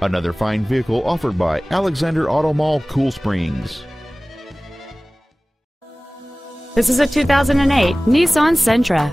Another fine vehicle offered by Alexander Auto Mall Cool Springs. This is a 2008 Nissan Sentra.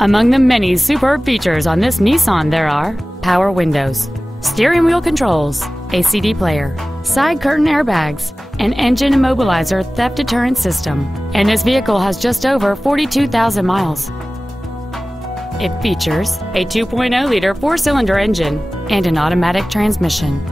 Among the many superb features on this Nissan there are power windows, steering wheel controls, a CD player, side curtain airbags, an engine immobilizer theft deterrent system, and this vehicle has just over 42,000 miles. It features a 2.0-liter four-cylinder engine and an automatic transmission.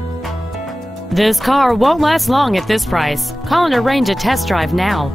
This car won't last long at this price. Call and arrange a test drive now.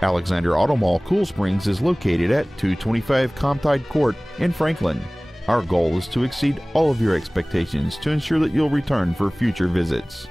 Alexander Auto Mall Cool Springs is located at 225 Comtide Court in Franklin. Our goal is to exceed all of your expectations to ensure that you'll return for future visits.